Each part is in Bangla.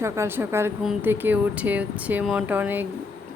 সকাল সকাল ঘুম থেকে উঠে হচ্ছে মনটা অনেক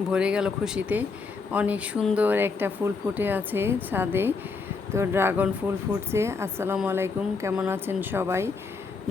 ভরে গেল খুশিতে। অনেক সুন্দর একটা ফুল ফুটে আছে ছাদে। তো ড্রাগন ফুল ফুটছে। আসসালামু আলাইকুম, কেমন আছেন সবাই?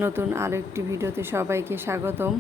নতুন আরও একটি ভিডিওতে সবাইকে স্বাগতম।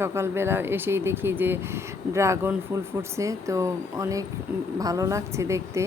সকালবেলা এসেই দেখি যে ড্রাগন ফুল ফুটছে, তো অনেক ভালো লাগছে দেখতে।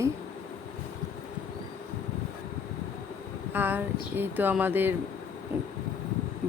আর এই তো আমাদের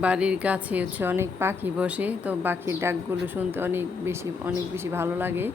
বাড়ির কাছে হচ্ছে অনেক পাখি বসে, তো পাখির ডাকগুলো শুনতে অনেক বেশি অনেক বেশি ভালো লাগে।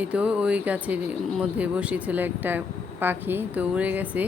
এই তো ওই গাছের মধ্যে বসেছিল একটা পাখি, তো উড়ে গেছে।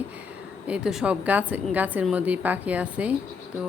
এই তো সব গাছ, গাছের মধ্যেই পাখি আছে, তো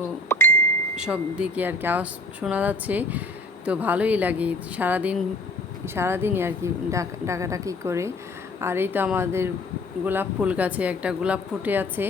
সব দিকে আর কি আওয়াজ শোনা যাচ্ছে। তো ভালোই লাগে, সারাদিন, সারাদিনই আর কি ডাকা, ডাকাডাকি করে। আর এই তো আমাদের গোলাপ ফুল গাছে একটা গোলাপ ফুটে আছে।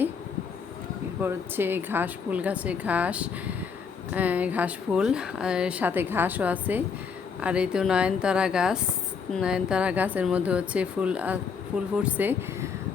এরপর হচ্ছে ঘাস, ফুল গাছে ঘাস। ঘাস ফুল সাথে ঘাসও আছে। আর এই তো নয়নতারা গাছ, নয়নতারা গাছের মধ্যে হচ্ছে ফুল ফুল ফুটছে।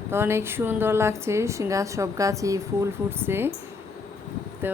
তো অনেক সুন্দর লাগছে গাছ, সব গাছই ফুল ফুটছে। তো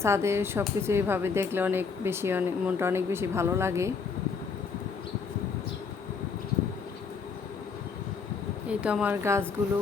ছাদের সব কিছু এইভাবে দেখলে অনেক বেশি, অনেক, মনটা অনেক বেশি ভালো লাগে। এই তো আমার গাছগুলো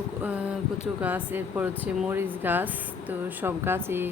কচু গাছ, এরপর হচ্ছে মরিচ গাছ, তো সব গাছই,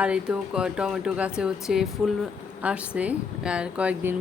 আর এই তো টমেটো গাছে হচ্ছে ফুল আসছে, আর কয়েকদিন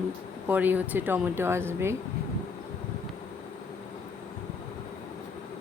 পরই হচ্ছে টমেটো আসবে।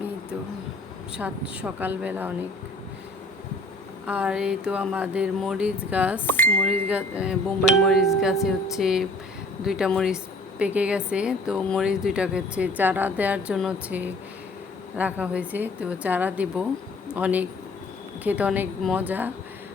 এই তো সাত, সকালবেলা অনেক। আর এই তো আমাদের মরিচ গাছ মরিচ গাছ বোম্বাই মরিচ গাছে হচ্ছে দুইটা মরিচ পেকে গেছে, তো মরিচ দুইটাকে হচ্ছে চারা দেওয়ার জন্য হচ্ছে রাখা হয়েছে, তো চারা দিব। অনেক, খেতে অনেক মজা।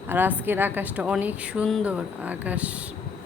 আর আজকের আকাশটা অনেক সুন্দর। আকাশ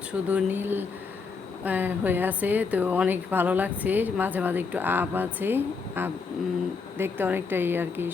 শুধু নীল হয়ে আছে, তো অনেক ভালো লাগছে। মাঝে মাঝে একটু আপ আছে। আপ দেখতে অনেকটাই আর কি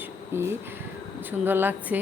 ই, সুন্দর লাগছে।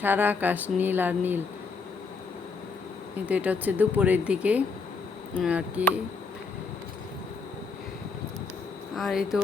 সারা আকাশ নীল আর নীল। কিন্তু এটা হচ্ছে দুপুরের দিকে, আর কি। আর এই তো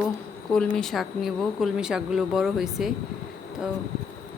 কলমি শাক নিব। কলমি শাকগুলো বড় হয়েছে। তো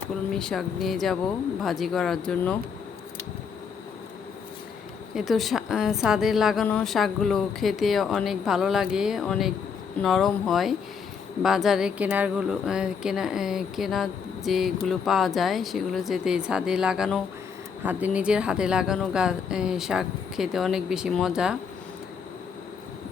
কলমি শাক নিয়ে যাব ভাজি করার জন্য। এ তো ছাদে লাগানো শাকগুলো খেতে অনেক ভালো লাগে, অনেক নরম হয়। বাজারে কেনারগুলো কেনা কেনা যেগুলো পাওয়া যায় সেগুলো যেতে ছাদে লাগানো, হাতে, নিজের হাতে লাগানো গাছ শাক খেতে অনেক বেশি মজা।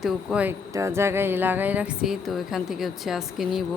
তো কয়েকটা জায়গায় লাগাই রাখছি, তো এখান থেকে হচ্ছে আজকে নিব।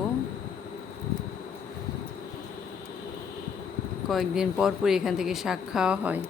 কয়েকদিন পর পর এখান থেকে শাক খাওয়া হয়।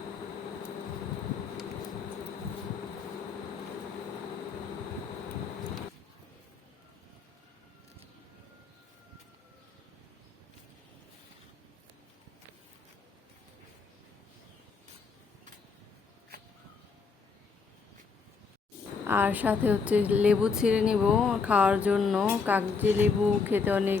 আর সাথে হচ্ছে লেবু ছিঁড়ে নিব খাওয়ার জন্য। কাগজি লেবু খেতে অনেক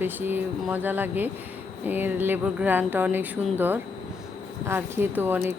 বেশি মজা লাগে। এর লেবুর গ্রানটা অনেক সুন্দর আর খেতেও অনেক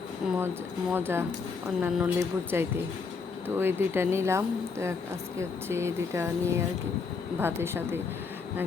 মজা অন্যান্য লেবুর চাইতে। তো এই দুইটা নিলাম। তো আজকে হচ্ছে এই দুইটা নিয়ে আর কি ভাতের সাথে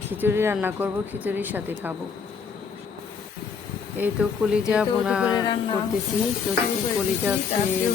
খিচুড়ি রান্না করব, খিচুড়ির সাথে খাব। এই তো কলিজা বোনা করতেছি। তো কলিজা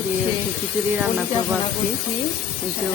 দিয়ে খিচুড়ি রান্না করব আজকে। তো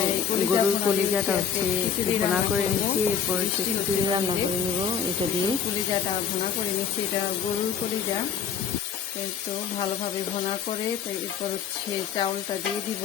গরুর কলিজাটা হচ্ছে ভোনা করে নিচ্ছি এরপর হচ্ছে খিচুড়ি রান্না করে নেব এটা দিয়ে। কলিজাটা ভোনা করে নিচ্ছি। এটা গরুর কলিজা। তো ভালোভাবে ভোনা করে তো এরপর হচ্ছে চাউলটা দিয়ে দিব।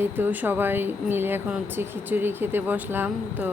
এই তো সবাই মিলে এখন হচ্ছে খিচুড়ি খেতে বসলাম। তো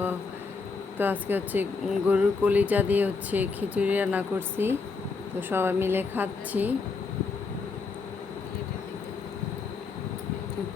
তো আজকে হচ্ছে গরুর কলিজা দিয়ে হচ্ছে খিচুড়ি রান্না করছি। তো সবাই মিলে খাচ্ছি।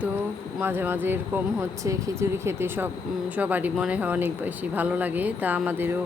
তো মাঝে মাঝে এরকম হচ্ছে খিচুড়ি খেতে সব সবারই মনে হয় অনেক বেশি ভালো লাগে। তা আমাদেরও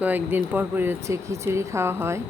কয়েকদিন পর পরই হচ্ছে খিচুড়ি খাওয়া হয়।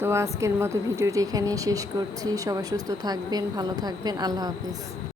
তো আজকের মতো ভিডিওটি এখানেই শেষ করছি। সবাই সুস্থ থাকবেন ভালো থাকবেন। আল্লাহ হাফিজ।